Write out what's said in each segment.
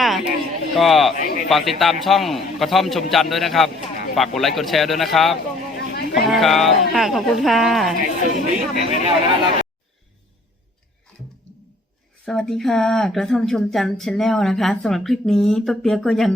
ค่ะก็ฝากติดตามช่องกระท่อมชมจันทร์ด้วยนะครับ ฝากกดไลค์กดแชร์ด้วยนะครับ ขอบคุณครับ ค่ะ ขอบคุณค่ะ สวัสดีค่ะ กระท่อมชมจันทร์ชาแนลนะคะสำหรับคลิปนี้ป้าเปียกก็ยัง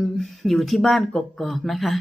อยู่ที่บ้านกกอกนะคะ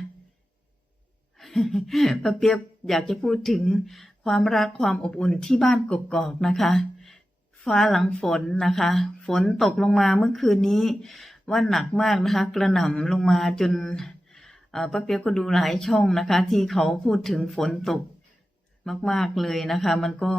ป้าเปียกอยากจะพูดถึงความรักความอบอุ่นที่บ้านกกอกนะคะ ฟ้าหลังฝนนะคะ ฝนตกลงมาเมื่อคืนนี้ ว่าหนักมากนะคะ กระหน่ำลงมาจนป้าเปียกก็ดูหลายช่องนะคะ ที่เขาพูดถึงฝนตกมาก ๆเลยนะคะ มันก็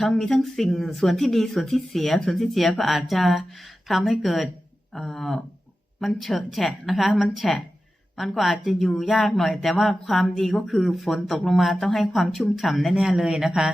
ทั้งมีทั้งสิ่งส่วนที่ดีส่วนที่เสีย ส่วนที่เสียก็อาจจะทำให้เกิดมันเฉะแฉะนะคะ มันแฉะ มันก็อาจจะอยู่ยากหน่อย แต่ว่าความดีก็คือฝนตกลงมาต้องให้ความชุ่มฉ่ำแน่ ๆ เลยนะคะ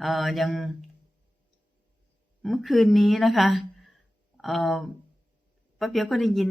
เอ่อยังเมื่อคืนนี้นะคะเอ่อ ป้าเปียกก็ได้ยิน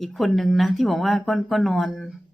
อีกคนหนึ่งนะที่บอกว่าก็ก็นอน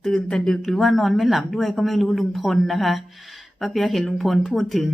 ตื่นแต่ดึกหรือว่านอนไม่หลับด้วยก็ไม่รู้ลุงพลนะคะป้าเปียกเห็นลุงพลพูดถึง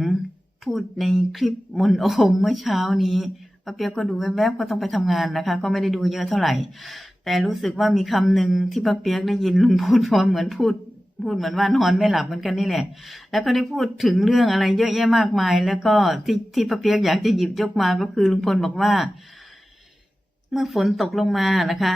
พูดในคลิปมนโอมเมื่อเช้านี้ป้าเปียกก็ดูแวบๆก็ต้องไปทำงานนะคะ ก็ไม่ได้ดูเยอะเท่าไหร่ แต่รู้สึกว่ามีคำหนึ่งที่ป้าเปียกได้ยินลุงพูดพอเหมือนพูดพูดเหมือนว่านอนไม่หลับเหมือนกันนี่แหละ แล้วก็ได้พูดถึงเรื่องอะไรเยอะแยะมากมาย แล้วก็ที่ที่ป้าเปียกอยากจะหยิบยกมาก็คือลุงพลบอกว่า เมื่อฝนตกลงมานะคะ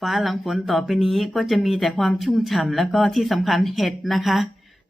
ฟ้าหลังฝนต่อไปนี้ก็จะมีแต่ความชุ่มฉ่ำแล้วก็ที่สำคัญเห็ดนะคะ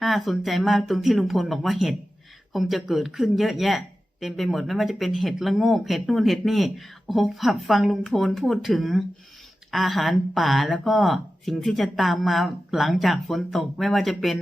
น่าสนใจมากตรงที่ลุงพลบอกว่าเห็ดคงจะเกิดขึ้นเยอะแยะเต็มไปหมดไม่ว่าจะเป็นเห็ดละโงกเห็ดนู่นเห็ดนี่โอ้โหฟังลุงพลพูดถึงอาหารป่าแล้วก็สิ่งที่จะตามมาหลังจากฝนตก ไม่ว่าจะเป็น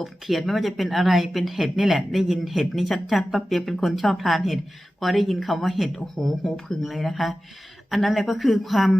กบเขียดไม่ว่าจะเป็นอะไรเป็นเห็ดนี่แหละ ได้ยินเห็ดนี่ชัดๆป้าเปียกเป็นคนชอบทานเห็ดพอได้ยินคำว่าเห็ดโอ้โหหูผึ่งเลยนะคะ อันนั้นแหละก็คือความ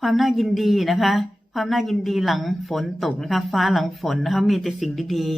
ความน่ายินดีนะคะ ความน่ายินดีหลังฝนตกนะคะ ฟ้าหลังฝนนะคะมีแต่สิ่งดี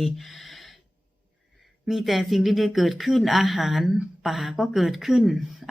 ๆ มีแต่สิ่งดีๆเกิดขึ้น อาหารป่าก็เกิดขึ้น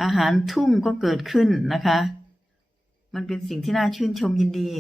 อาหารทุ่งก็เกิดขึ้นนะคะ มันเป็นสิ่งที่น่าชื่นชมยินดี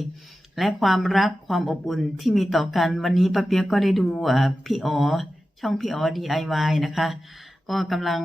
และความรักความอบอุ่นที่มีต่อกัน วันนี้ป้าเปียกก็ได้ดูพี่อ๋อช่องพี่อ๋อ DIY นะคะ ก็กำลัง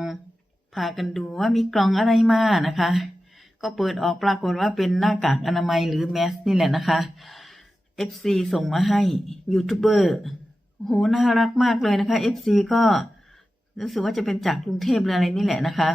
พากันดูว่ามีกล่องอะไรมานะคะ ก็เปิดออกปรากฏว่าเป็นหน้ากากอนามัยหรือแมสนี่แหละนะคะ FC ส่งมาให้ยูทูบเบอร์โหน่ารักมากเลยนะคะ FC ก็รู้สึกว่าจะเป็นจากกรุงเทพหรืออะไรนี่แหละนะคะ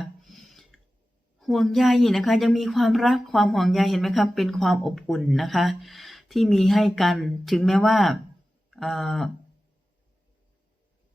ห่วงใยนะคะ ยังมีความรักความห่วงใยเห็นไหมครับเป็นความอบอุ่นนะคะ ที่มีให้กัน ถึงแม้ว่า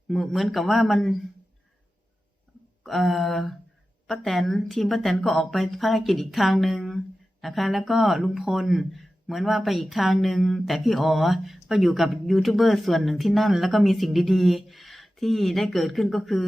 เหมือนกับว่ามันป้าแตนทีมป้าแตนก็ออกไปภารกิจอีกทางหนึ่งนะคะ แล้วก็ลุงพลเหมือนว่าไปอีกทางหนึ่งแต่พี่อ๋อก็อยู่กับยูทูบเบอร์ส่วนหนึ่งที่นั่น แล้วก็มีสิ่งดีๆ ที่ได้เกิดขึ้นก็คือ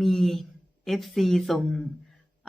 มีเอฟซีส่ง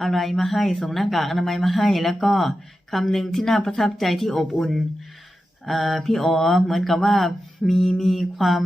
อะไรมาให้ส่งหน้ากากอนามัยมาให้ แล้วก็คำหนึ่งที่น่าประทับใจที่อบอุ่นพี่อ๋อเหมือนกับว่ามีมีความ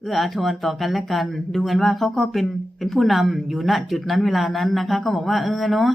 เอื้ออาทรต่อกันและกัน ดูกันว่าเขาก็เป็นเป็นผู้นำอยู่ณจุดนั้นเวลานั้นนะคะ ก็บอกว่าเออเนาะ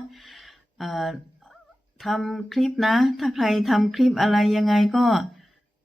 ทำคลิปนะ ถ้าใครทำคลิปอะไรยังไงก็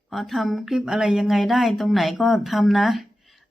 พอทำคลิปอะไรยังไงได้ ตรงไหนก็ทำนะ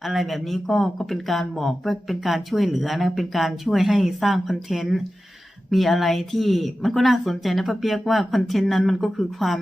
อะไรแบบนี้ก็ก็เป็นการบอกเป็นการช่วยเหลือนะเป็นการช่วยให้สร้างคอนเทนต์ มีอะไรที่มันก็น่าสนใจนะป้าเปียกว่าคอนเทนต์นั้นมันก็คือความ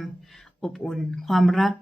อบอุ่น ความรัก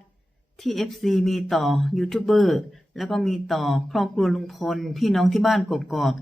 ที่ FC มีต่อยูทูบเบอร์แล้วก็มีต่อครอบครัวลุงพล พี่น้องที่บ้านกกอก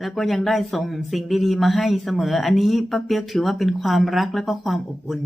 แล้วก็ยังได้ส่งสิ่งดีๆ มาให้เสมอ อันนี้ป้าเปียกถือว่าเป็นความรักแล้วก็ความอบอุ่น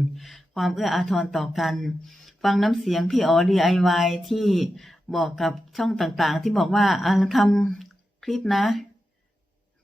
ความเอื้ออาทรต่อกัน ฟังน้ำเสียงพี่อ๋อ DIY ที่บอกกับช่องต่างๆ ที่บอกว่าอ่าทำคลิปนะ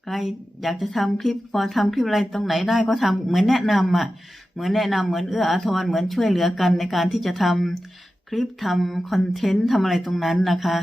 ใครอยากจะทำคลิปพอทำคลิปอะไรตรงไหนได้ก็ทำเหมือนแนะนำอะ เหมือนแนะนำเหมือนเอื้ออาทรเหมือนช่วยเหลือกันในการที่จะทำคลิปทำคอนเทนต์ทำอะไรตรงนั้นนะคะ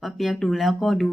ป้าเปียกดูแล้วก็ดู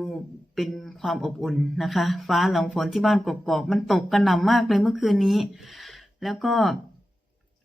เป็นความอบอุ่นนะคะ ฟ้าหลังฝนที่บ้านกกอกมันตกกระหน่ำมากเลยเมื่อคืนนี้ แล้วก็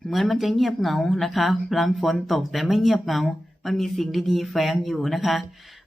เหมือนมันจะเงียบเหงานะคะ หลังฝนตกแต่ไม่เงียบเหงา มันมีสิ่งดีๆแฝงอยู่นะคะ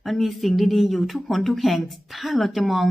มันมีสิ่งดีๆอยู่ทุกหนทุกแห่ง ถ้าเราจะมอง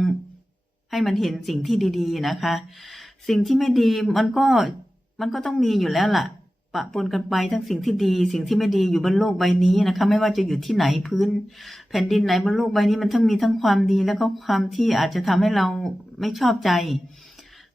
ให้มันเห็นสิ่งที่ดีๆนะคะ สิ่งที่ไม่ดีมันก็มันก็ต้องมีอยู่แล้วล่ะ ปะปนกันไปทั้งสิ่งที่ดี สิ่งที่ไม่ดีอยู่บนโลกใบนี้นะคะ ไม่ว่าจะอยู่ที่ไหนพื้น แผ่นดินไหนบนโลกใบนี้มันทั้งมีทั้งความดี แล้วก็ความที่อาจจะทำให้เราไม่ชอบใจ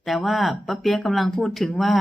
แต่ว่าป้าเปียกกำลังพูดถึงว่า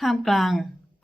ท่ามกลาง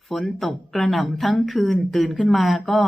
ฝนตกกระหน่ำทั้งคืนตื่นขึ้นมาก็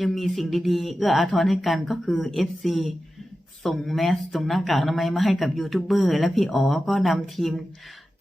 ยังมีสิ่งดีๆ เอื้ออาทรให้กันก็คือ FC ส่งแมสส่งหน้ากากอนามัยมาให้กับยูทูบเบอร์และพี่อ๋อก็นำทีม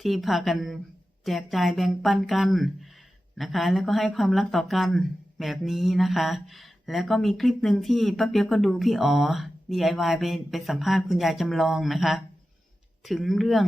ที่พากันแจกจ่ายแบ่งปันกันนะคะ แล้วก็ให้ความรักต่อกันแบบนี้นะคะ แล้วก็มีคลิปหนึ่งที่ป้าเปียกก็ดูพี่อ๋อ DIY ไปไปสัมภาษณ์คุณยายจำลองนะคะ ถึงเรื่อง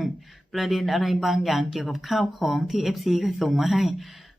ประเด็นอะไรบางอย่างเกี่ยวกับข้าวของที่ FC เคยส่งมาให้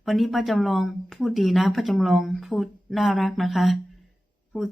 วันนี้ป้าจำลองพูดดีนะป้าจำลองพูดน่ารักนะคะ พูด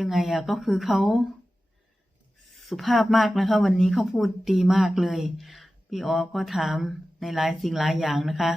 ยังไงอะก็คือเขา สุภาพมากนะคะ วันนี้เขาพูดดีมากเลย พี่ออก็ถามในหลายสิ่งหลายอย่างนะคะ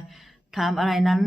ถามอะไรนั้น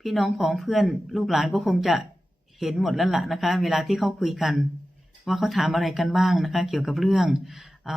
พี่น้องของเพื่อนลูกหลานก็คงจะเห็นหมดแล้วล่ะนะคะ เวลาที่เขาคุยกัน ว่าเขาถามอะไรกันบ้างนะคะ เกี่ยวกับเรื่องเอ่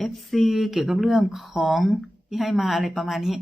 อฟซีเกี่ยวกับเรื่องของที่ให้มาอะไรประมาณนี้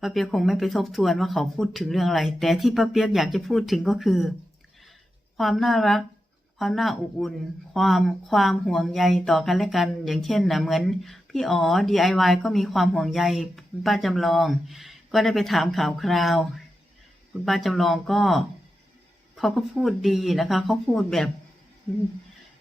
ป้าเปียกคงไม่ไปทบทวนว่าเขาพูดถึงเรื่องอะไร แต่ที่ป้าเปียกอยากจะพูดถึงก็คือ ความน่ารัก ความน่าอบอุ่น ความความห่วงใยต่อกันและกัน อย่างเช่นนะเหมือนพี่อ๋อ DIY ก็มีความห่วงใยคุณป้าจำลอง ก็ได้ไปถามข่าวคราว คุณป้าจำลองก็เขาก็พูดดีนะคะเขาพูดแบบ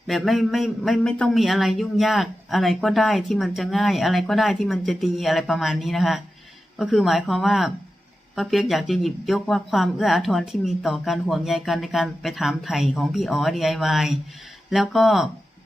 แบบไม่ไม่ไม่ไม่ต้องมีอะไรยุ่งยากอะไรก็ได้ที่มันจะง่าย อะไรก็ได้ที่มันจะดีอะไรประมาณนี้นะคะ ก็คือหมายความว่า ป้าเปียกอยากจะหยิบยกว่าความเอื้ออาทรที่มีต่อการห่วงใยกันในการไปถามไถ่ของพี่อ๋อ DIY แล้วก็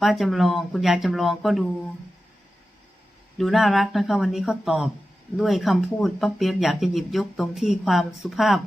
ป้าจำลองคุณยายจำลองก็ดู ดูน่ารักนะคะ วันนี้เขาตอบด้วยคำพูดป้าเปียกอยากจะหยิบยกตรงที่ความสุภาพ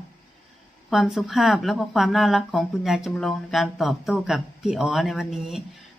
ความสุภาพแล้วก็ความน่ารักของคุณยายจำลองในการตอบโต้กับพี่อ๋อในวันนี้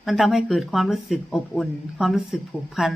มันทำให้เกิดความรู้สึกอบอุ่น ความรู้สึกผูกพัน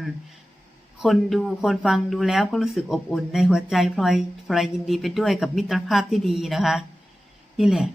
คนดูคนฟังดูแล้วก็รู้สึกอบอุ่นในหัวใจพลอยพลอยยินดีไปด้วยกับมิตรภาพที่ดีนะคะ นี่แหละ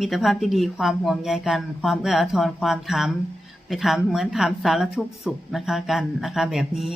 มิตรภาพที่ดีความห่วงใยกัน ความเอื้ออาทรความถามไปถามเหมือนถามสารทุกข์สุขนะคะกันนะคะ แบบนี้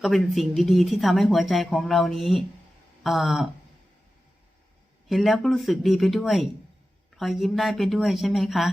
ก็เป็นสิ่งดีๆ ที่ทำให้หัวใจของเรานี้ เอ่อ เห็นแล้วก็รู้สึกดีไปด้วยพลอยยิ้มได้ไปด้วยใช่ไหมคะ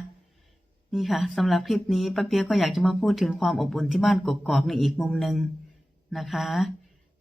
นี่ค่ะสำหรับคลิปนี้ป้าเปียกก็อยากจะมาพูดถึงความอบอุ่นที่บ้านกกอกในอีกมุมหนึ่งนะคะ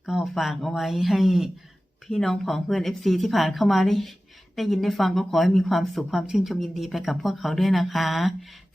ก็ฝากเอาไว้ให้พี่น้องของเพื่อน FC ที่ผ่านเข้ามาได้ ได้ยินได้ฟังก็ขอให้มีความสุขความชื่นชมยินดีไปกับพวกเขาด้วยนะคะ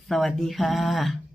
สวัสดีค่ะ